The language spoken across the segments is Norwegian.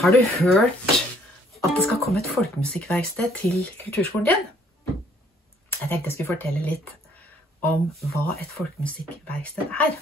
Har du hørt at det skal komme et folkemusikkverksted til kulturskolen din? Jeg tenkte jeg skulle fortelle litt om hva et folkemusikkverksted er.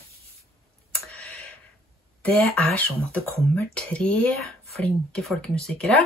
Det er sånn at det kommer tre flinke folkemusikere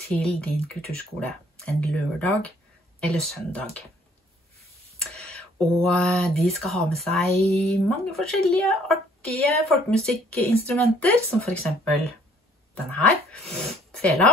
til din kulturskole en lørdag eller søndag. Og de skal ha med seg mange forskjellige artige folkemusikkinstrumenter, som for denne her, fela,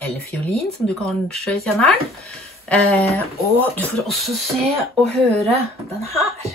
eller fiolin, som du kanskje kjenner den. Eh, og du får også se og høre den her.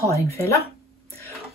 Hardingfela.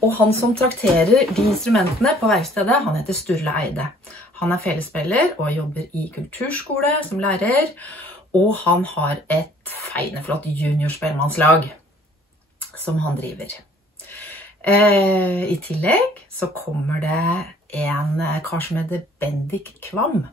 Og han som trakterer de instrumentene på verkstedet, han heter Sturle Eide. Han er felespiller og jobber i kulturskole som lærer. Og han har et feineflott juniorspellemannslag som han driver. Eh, I tillegg så kommer det en kar som heter Bendik Kvam.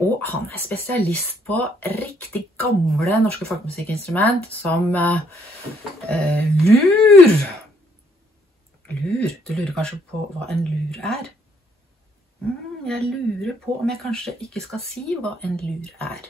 Og han er spesialist på riktig gamle norske folkemusikkinstrument som eh, lur. Lur? Du lurer kanskje på hva en lur er? Mm, jeg lurer på om jeg kanskje ikke skal si hva en lur er.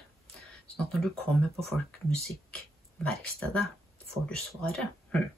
Sånn at når du kommer på folkemusikkverkstedet, får du svaret. Hm.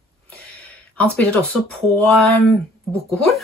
Han spiller også på um, bukkehorn.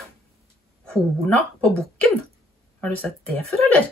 Horna på bukken. Har du sett det før, eller?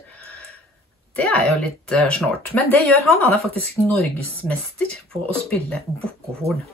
Det er jo litt uh, snålt. Men det gjør han. Han er faktisk norgesmester på å spille bukkehorn.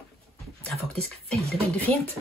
Det er faktisk veldig, veldig fint.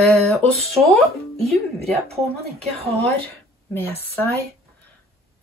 Uh, og så lurer jeg på om han ikke har med seg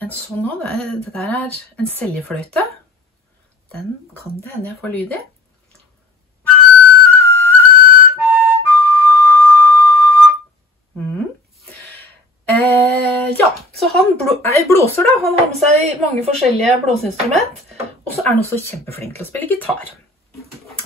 en sånn òg. Det der er en seljefløyte. Den kan det hende jeg får lyd i. Eh, ja, så han blå, nei, blåser da. Han har med seg mange forskjellige blåseinstrument. Og så er han også kjempeflink til å spille gitar.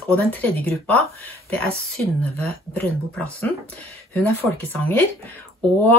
Og den tredje gruppa, det er Synnøve Brøndbo Plassen. Hun er folkesanger og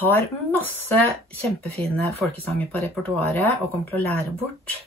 har masse kjempefine folkesanger på repertoaret og kommer til å lære bort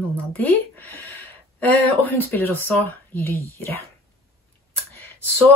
noen av de. Eh, og hun spiller også lyre. Så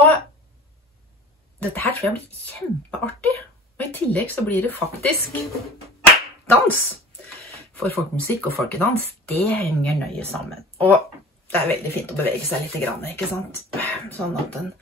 dette her tror jeg blir kjempeartig. Og i tillegg så blir det faktisk dans. For folkemusikk og folkedans, det henger nøye sammen. Og det er veldig fint å bevege seg litt, ikke sant? Sånn at en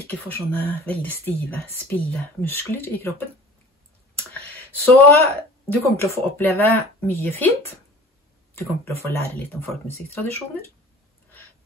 ikke får sånne veldig stive spillemuskler i kroppen. Så du kommer til å få oppleve mye fint. Du kommer til å få lære litt om folkemusikktradisjoner.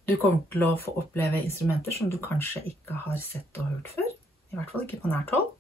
Du kommer til å få oppleve instrumenter som du kanskje ikke har sett og hørt før. I hvert fall ikke på nært hold.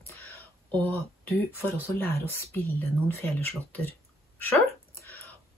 Og du får også lære å spille noen feleslåtter sjøl.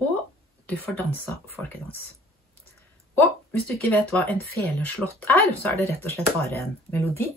Og du får dansa folkedans. Og hvis du ikke vet hva en feleslått er, så er det rett og slett bare en melodi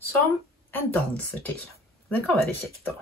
som en danser til. Det kan være kjekt å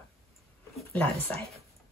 lære seg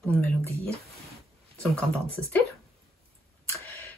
noen melodier som kan danses til.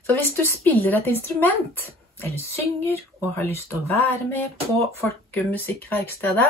Så hvis du spiller et instrument, eller synger, og har lyst til å være med på folkemusikkverkstedet,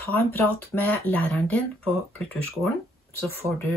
ta en prat med læreren din på kulturskolen, så får du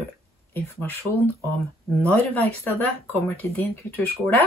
informasjon om når verkstedet kommer til din kulturskole,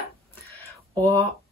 og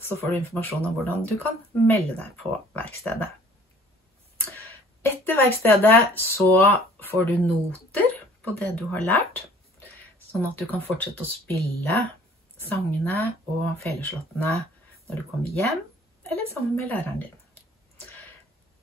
så får du informasjon om hvordan du kan melde deg på verkstedet. Etter verkstedet så får du noter på det du har lært, sånn at du kan fortsette å spille sangene og feleslåttene når du kommer hjem, eller sammen med læreren din.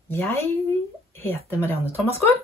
Jeg heter Marianne Thomasgaard,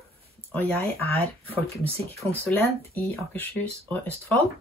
og jeg er folkemusikkonsulent i Akershus og Østfold.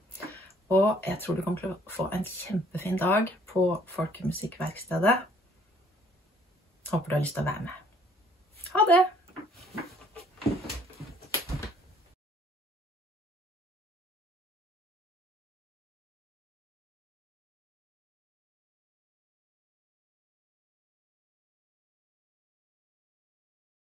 Og jeg tror du kommer til å få en kjempefin dag på Folkemusikkverkstedet. Håper du har lyst til å være med. Ha det!